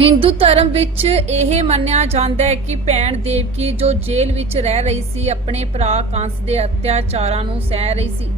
ਹਿੰਦੂ ਧਰਮ ਵਿੱਚ ਇਹ ਮੰਨਿਆ ਜਾਂਦਾ ਹੈ ਕਿ ਭੈਣ ਦੇਵਕੀ ਜੋ ਜੇਲ੍ਹ ਵਿੱਚ ਰਹਿ ਰਹੀ ਸੀ, ਆਪਣੇ ਭਰਾ ਕੰਸ ਦੇ ਅਤਿਆਚਾਰਾਂ ਨੂੰ ਸਹਿ ਰਹੀ ਸੀ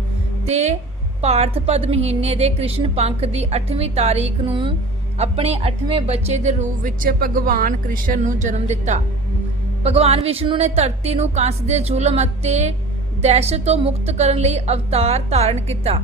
ਤੇ ਪਾਰਥਪਦ ਮਹੀਨੇ ਦੇ ਕ੍ਰਿਸ਼ਨ ਪੰਖ ਦੀ 8ਵੀਂ ਤਾਰੀਖ ਨੂੰ ਆਪਣੇ 8ਵੇਂ ਬੱਚੇ ਦੇ ਰੂਪ ਵਿੱਚ ਭਗਵਾਨ ਕ੍ਰਿਸ਼ਨ ਨੂੰ ਜਨਮ ਦਿੱਤਾ। ਭਗਵਾਨ ਵਿਸ਼ਨੂੰ ਨੇ ਧਰਤੀ ਨੂੰ ਕੰਸ ਦੇ ਜ਼ੁਲਮ ਅਤੇ ਦਹਿਸ਼ਤ ਤੋਂ ਮੁਕਤ ਕਰਨ ਲਈ ਅਵਤਾਰ ਧਾਰਨ ਕੀਤਾ।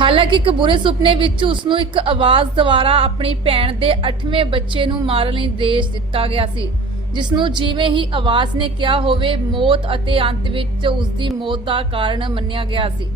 ਹਾਲਾਂਕਿ ਇੱਕ ਬੁਰੇ ਸੁਪਨੇ ਵਿੱਚ ਉਸ ਨੂੰ ਇੱਕ ਆਵਾਜ਼ ਦੁਆਰਾ ਆਪਣੀ ਭੈਣ ਦੇ 8ਵੇਂ ਬੱਚੇ ਨੂੰ ਮਾਰਨ ਲਈ ਦੇਸ਼ ਦਿੱਤਾ ਗਿਆ ਸੀ ਜਿਸ ਨੂੰ ਜਿਵੇਂ ਹੀ ਆਵਾਜ਼ ਨੇ ਕਿਹਾ ਹੋਵੇ, ਮੌਤ ਅਤੇ ਅੰਤ ਵਿੱਚ ਉਸ ਦੀ ਮੌਤ ਦਾ ਕਾਰਨ ਮੰਨਿਆ ਗਿਆ ਸੀ।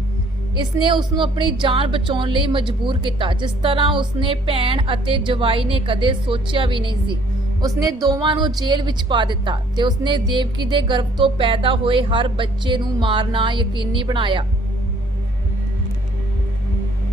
ਇਸ ਨੇ ਉਸ ਨੂੰ ਆਪਣੀ ਜਾਨ ਬਚਾਉਣ ਲਈ ਮਜਬੂਰ ਕੀਤਾ, ਜਿਸ ਤਰ੍ਹਾਂ ਉਸ ਨੇ ਭੈਣ ਅਤੇ ਜਵਾਈ ਨੇ ਕਦੇ ਸੋਚਿਆ ਵੀ ਨਹੀਂ ਸੀ। ਉਸ ਨੇ ਦੋਵਾਂ ਨੂੰ ਜੇਲ੍ਹ ਵਿੱਚ ਪਾ ਦਿੱਤਾ ਤੇ ਉਸ ਨੇ ਦੇਵਕੀ ਦੇ ਗਰਭ ਤੋਂ ਪੈਦਾ ਹੋਏ ਹਰ ਬੱਚੇ ਨੂੰ ਮਾਰਨਾ ਯਕੀਨੀ ਬਣਾਇਆ।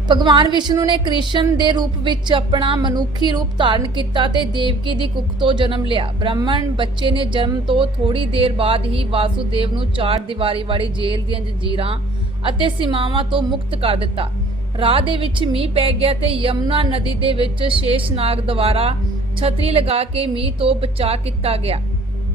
ਭਗਵਾਨ ਵਿਸ਼ਨੂੰ ਨੇ ਕ੍ਰਿਸ਼ਨ ਦੇ ਰੂਪ ਵਿੱਚ ਆਪਣਾ ਮਨੁੱਖੀ ਰੂਪ ਧਾਰਨ ਕੀਤਾ ਤੇ ਦੇਵਕੀ ਦੀ ਕੁੱਖ ਤੋਂ ਜਨਮ ਲਿਆ। ਬ੍ਰਾਹਮਣ ਬੱਚੇ ਨੇ ਜਨਮ ਤੋਂ ਥੋੜੀ ਦੇਰ ਬਾਅਦ ਹੀ ਵਾਸੂਦੇਵ ਨੂੰ ਚਾਰ ਦੀਵਾਰੀ ਵਾਲੀ ਜੇਲ੍ਹ ਦੀਆਂ ਜੰਜੀਰਾਂ ਅਤੇ ਸੀਮਾਵਾਂ ਤੋਂ ਮੁਕਤ ਕਰ ਦਿੱਤਾ। ਰਾਹ ਦੇ ਵਿੱਚ ਮੀਂਹ ਪੈ ਗਿਆ ਤੇ ਯਮੁਨਾ ਨਦੀ ਦੇ ਵਿੱਚ ਸ਼ੇਸ਼ਨਾਗ ਦੁਆਰਾ ਛਤਰੀ ਲਗਾ ਕੇ ਮੀਂਹ ਤੋਂ ਬਚਾ ਕੀਤਾ ਗਿਆ।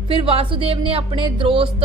ਫਿਰ ਵਾਸੂਦੇਵ ਨੇ ਆਪਣੇ ਦੋਸਤ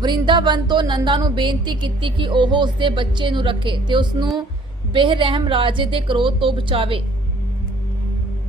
ਵਰਿੰਦਾਵਨ ਤੋਂ ਨੰਦਾ ਨੂੰ ਬੇਨਤੀ ਕੀਤੀ ਕਿ ਉਹ ਉਸਦੇ ਬੱਚੇ ਨੂੰ ਰੱਖੇ ਤੇ ਉਸ ਨੂੰ ਬੇਰਹਿਮ ਰਾਜੇ ਦੇ ਕਰੋਧ ਤੋਂ ਬਚਾਵੇ।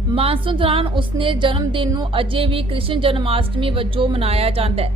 ਮਾਨਸੂਨ ਦੌਰਾਨ ਉਸਨੇ ਜਨਮ ਦਿਨ ਨੂੰ ਅਜੇ ਵੀ ਕ੍ਰਿਸ਼ਨ ਜਨਮਾਸ਼ਟਮੀ ਵਜੋਂ ਮਨਾਇਆ ਜਾਂਦਾ ਹੈ।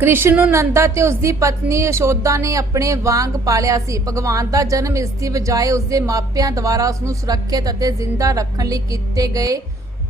ਕ੍ਰਿਸ਼ਨ ਨੂੰ ਨੰਦਾ ਤੇ ਉਸਦੀ ਪਤਨੀ ਯਸ਼ੋਦਾ ਨੇ ਆਪਣੇ ਵਾਂਗ ਪਾਲਿਆ ਸੀ। ਭਗਵਾਨ ਦਾ ਜਨਮ ਇਸ ਦੀ ਬਜਾਏ ਉਸਦੇ ਮਾਪਿਆਂ ਦੁਆਰਾ ਉਸ ਨੂੰ ਸੁਰੱਖਿਅਤ ਅਤੇ ਜ਼ਿੰਦਾ ਰੱਖਣ ਲਈ ਕੀਤੇ ਗਏ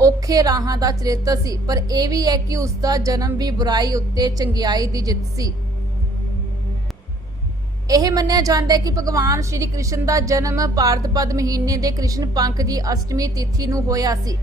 ਔਖੇ ਰਾਹਾਂ ਦਾ ਚਰਿੱਤਰ ਸੀ। ਪਰ ਇਹ ਵੀ ਹੈ ਕਿ ਉਸ ਦਾ ਜਨਮ ਵੀ ਬੁਰਾਈ ਉੱਤੇ ਚੰਗਿਆਈ ਦੀ ਜਿੱਤ ਸੀ। ਇਹ ਮੰਨਿਆ ਜਾਂਦਾ ਹੈ ਕਿ ਭਗਵਾਨ ਸ਼੍ਰੀ ਕ੍ਰਿਸ਼ਨ ਦਾ ਜਨਮ ਭਾਰਤਪਦ ਮਹੀਨੇ ਦੇ ਕ੍ਰਿਸ਼ਨ ਪੰਖ ਦੀ ਅਸ਼ਟਮੀ ਤਿਥੀ ਨੂੰ ਹੋਇਆ ਸੀ।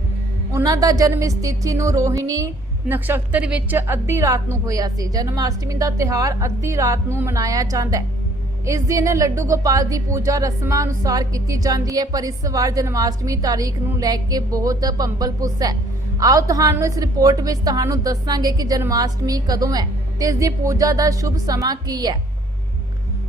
ਉਹਨਾਂ ਦਾ ਜਨਮ ਇਸ ਤਿਥੀ ਨੂੰ ਰੋਹਿਣੀ ਨਕਸ਼ਤਰ ਵਿੱਚ ਅੱਧੀ ਰਾਤ ਨੂੰ ਹੋਇਆ ਸੀ। ਜਨਮ ਅਸ਼ਟਮੀ ਦਾ ਤਿਹਾਰ ਅੱਧੀ ਰਾਤ ਨੂੰ ਮਨਾਇਆ ਜਾਂਦਾ ਹੈ। ਇਸ ਦਿਨ ਲੱਡੂ ਗੋਪਾਲ ਦੀ ਪੂਜਾ ਰਸਮਾਂ ਅਨੁਸਾਰ ਕੀਤੀ ਜਾਂਦੀ ਹੈ, ਪਰ ਇਸ ਵਾਰ ਜਨਮਾਸ਼ਟਮੀ ਤਾਰੀਖ ਨੂੰ ਲੈ ਕੇ ਬਹੁਤ ਭੰਬਲ ਪੁੱਸ ਹੈ। ਆਓ ਤੁਹਾਨੂੰ ਇਸ ਰਿਪੋਰਟ ਵਿੱਚ ਤੁਹਾਨੂੰ ਦੱਸਾਂਗੇ ਕਿ ਜਨਮਾਸ਼ਟਮੀ ਕਦੋਂ ਹੈ ਤੇ ਇਸ ਦੀ ਪੂਜਾ ਦਾ ਸ਼ੁਭ ਸਮਾਂ ਕੀ ਹੈ।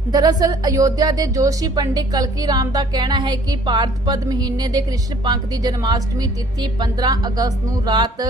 ਦਰਅਸਲ ਅਯੋਧਿਆ ਦੇ ਜੋਸ਼ੀ ਪੰਡਿਤ ਕਲਕੀ ਰਾਮ ਦਾ ਕਹਿਣਾ ਹੈ ਕਿ ਭਾਰਤਪਦ ਮਹੀਨੇ ਦੇ ਕ੍ਰਿਸ਼ਨ ਪੰਖ ਦੀ ਜਨਮਾਸ਼ਟਮੀ ਤਿਥੀ 15 ਅਗਸਤ ਨੂੰ ਰਾਤ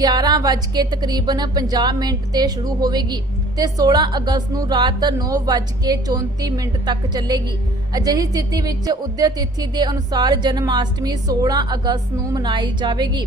11 ਵਜੇ ਕੇ ਤਕਰੀਬਨ 50 ਮਿੰਟ ਤੇ ਸ਼ੁਰੂ ਹੋਵੇਗੀ ਤੇ 16 ਅਗਸਤ ਨੂੰ ਰਾਤ 9 ਵਜੇ ਕੇ 34 ਮਿੰਟ ਤੱਕ ਚੱਲੇਗੀ। ਅਜਿਹੀ ਸਥਿਤੀ ਵਿੱਚ ਉਦਯ ਤਿਥੀ ਦੇ ਅਨੁਸਾਰ ਜਨਮਾਸ਼ਟਮੀ 16 ਅਗਸਤ ਨੂੰ ਮਨਾਈ ਜਾਵੇਗੀ।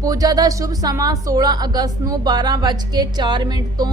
ਪੂਜਾ ਦਾ ਸ਼ੁਭ ਸਮਾਂ 16 ਅਗਸਤ ਨੂੰ 12 ਵਜੇ ਕੇ 4 ਮਿੰਟ ਤੋਂ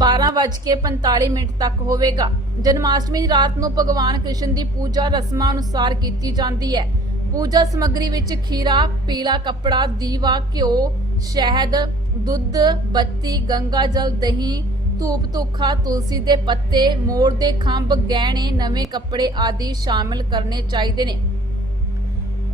12 ਵਜੇ ਕੇ 45 ਮਿੰਟ ਤੱਕ ਹੋਵੇਗਾ। ਜਨਮਾਸ਼ਟਮੀ ਦੀ ਰਾਤ ਨੂੰ ਭਗਵਾਨ ਕ੍ਰਿਸ਼ਨ ਦੀ ਪੂਜਾ ਰਸਮਾਂ ਅਨੁਸਾਰ ਕੀਤੀ ਜਾਂਦੀ ਹੈ। ਪੂਜਾ ਸਮੱਗਰੀ ਵਿੱਚ ਖੀਰਾ, ਪੀਲਾ ਕੱਪੜਾ, ਦੀਵਾ, ਘਿਓ, ਸ਼ਹਿਦ, ਦੁੱਧ, ਬੱਤੀ, ਗੰਗਾ ਜਲ, ਦਹੀਂ, ਧੂਪ, ਧੁੱਖਾ, ਤੁਲਸੀ ਦੇ ਪੱਤੇ, ਮੋਰ ਦੇ ਖੰਭ, ਗਹਿਣੇ, ਨਵੇਂ ਕੱਪੜੇ ਆਦਿ ਸ਼ਾਮਿਲ ਕਰਨੇ ਚਾਹੀਦੇ ਨੇ।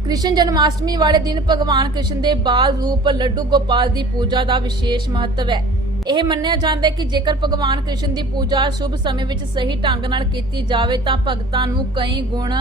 ਕ੍ਰਿਸ਼ਨ ਜਨਮਾਸ਼ਟਮੀ ਵਾਲੇ ਦਿਨ ਭਗਵਾਨ ਕ੍ਰਿਸ਼ਨ ਦੇ ਬਾਲ ਰੂਪ ਲੱਡੂ ਗੋਪਾਲ ਦੀ ਪੂਜਾ ਦਾ ਵਿਸ਼ੇਸ਼ ਮਹੱਤਵ ਹੈ। ਇਹ ਮੰਨਿਆ ਜਾਂਦਾ ਹੈ ਕਿ ਜੇਕਰ ਭਗਵਾਨ ਕ੍ਰਿਸ਼ਨ ਦੀ ਪੂਜਾ ਸ਼ੁਭ ਸਮੇਂ ਵਿੱਚ ਸਹੀ ਢੰਗ ਨਾਲ ਕੀਤੀ ਜਾਵੇ ਤਾਂ ਭਗਤਾਂ ਨੂੰ ਕਈ ਗੁਣ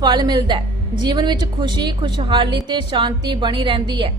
ਫਲ ਮਿਲਦਾ ਹੈ। ਜੀਵਨ ਵਿੱਚ ਖੁਸ਼ੀ, ਖੁਸ਼ਹਾਲੀ ਤੇ ਸ਼ਾਂਤੀ ਬਣੀ ਰਹਿੰਦੀ ਹੈ।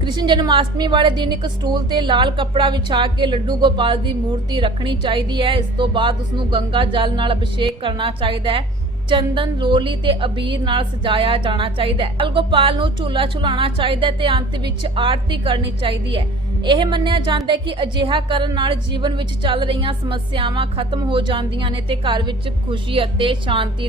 ਕ੍ਰਿਸ਼ਨ ਜਨਮਾਸ਼ਟਮੀ ਵਾਲੇ ਦਿਨ ਇੱਕ ਸਟੂਲ ਤੇ ਲਾਲ ਕੱਪੜਾ ਵਿਛਾ ਕੇ ਲੱਡੂ ਗੋਪਾਲ ਦੀ ਮੂਰਤੀ ਰੱਖਣੀ ਚਾਹੀਦੀ ਹੈ। ਇਸ ਤੋਂ ਬਾਅਦ ਉਸ ਨੂੰ ਗੰਗਾ ਜਲ ਨਾਲ ਅਭਿਸ਼ੇਕ ਕਰਨਾ ਚਾਹੀਦਾ ਹੈ। ਚੰਦਨ, ਰੋਲੀ ਤੇ ਅਬੀਰ ਨਾਲ ਸਜਾਇਆ ਜਾਣਾ ਚਾਹੀਦਾ ਹੈ। ਗੋਪਾਲ ਨੂੰ ਝੂਲਾ ਝੁਲਾਣਾ ਚਾਹੀਦਾ ਹੈ ਤੇ ਅੰਤ ਵਿੱਚ ਆਰਤੀ ਕਰਨੀ ਚਾਹੀਦੀ ਹੈ। ਇਹ ਮੰਨਿਆ ਜਾਂਦਾ ਹੈ ਕਿ ਅਜਿਹਾ ਕਰਨ ਨਾਲ ਜੀਵਨ ਵਿੱਚ ਚੱਲ ਰਹੀਆਂ ਸਮੱਸਿਆਵਾਂ ਖਤਮ ਹੋ ਜਾਂਦੀਆਂ ਨੇ ਤੇ ਘਰ ਵਿੱਚ ਖੁਸ਼ੀ ਅਤੇ ਸ਼ਾਂਤੀ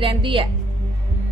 ਰਹਿੰਦੀ ਹੈ।